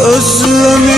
özlemi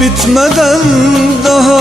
bitmeden daha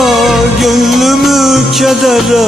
Gönlümü kedere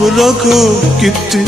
bırakıp gitti.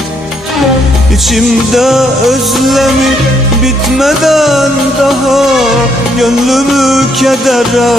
İçimde özlemi bitmeden daha Gönlümü kedere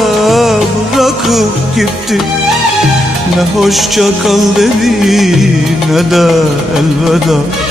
bırakıp gitti. Ne hoşça kal dedi ne de elveda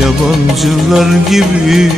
Yabancılar gibi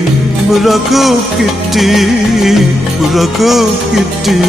bırakıp gitti Bırakıp gitti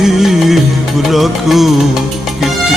Bırakıp gitti.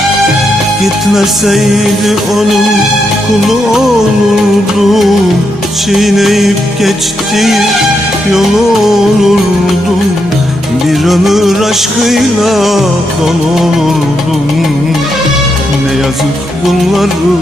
Gitmeseydi onun kulu olurdum Çiğneyip geçti yolu olurdum Bir ömür aşkıyla dolu olurdum Ne yazık bunları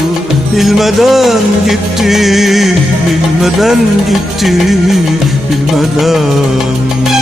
bilmeden gitti Bilmeden gitti Bilmeden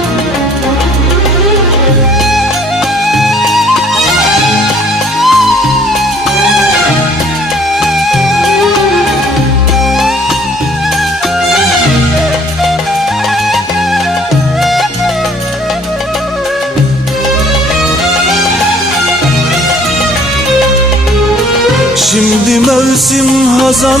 mevsim hazan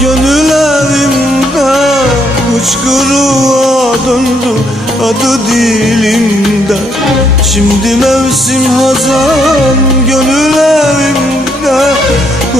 Gönül evimde Uçkuruğa döndü Adı dilimde. Şimdi mevsim hazan Gönül evimde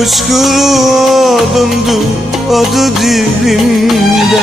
Uçkuruğa döndü Adı dilimde.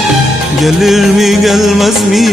Gelir mi gelmez mi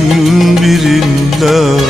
Günün birinde?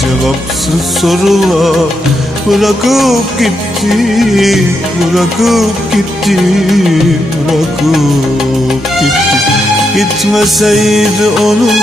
Cevapsız sorular Bırakıp gitti, bırakıp gitti, bırakıp gitti. Gitmeseydi onun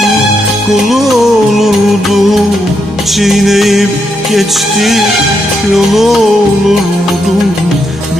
kulu olurdu Çiğneyip geçti, yolu olurdum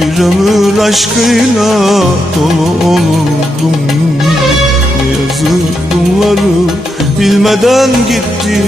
Bir ömür aşkıyla dolu olurdum. Ne yazık bunları bilmeden gitti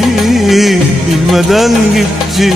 Bilmeden gitti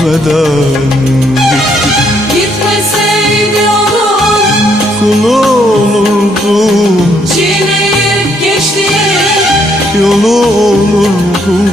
Bilmeden gitti Gitmeseydi onun Kulu olurdum Çiğneyip geçti Yolu olurdum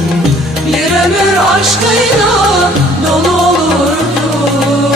Bir ömür aşkıyla dolu olurdu.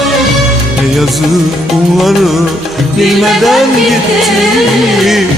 Ne yazık bunları bilmeden gitti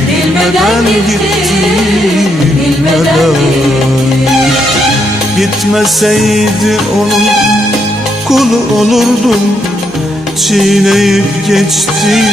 Bilmeden gitti. Bilmeden Gitmeseydi onun kulu olurdum. Çiğneyip geçti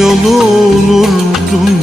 yolu olurdum.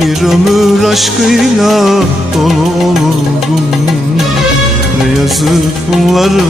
Bir ömür aşkıyla dolu olurdum. Ne yazık bunları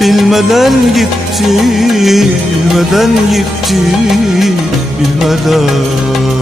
bilmeden gitti Bilmeden gitti Bilmeden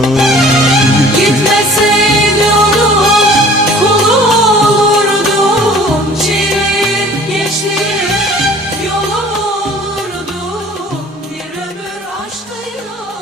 taş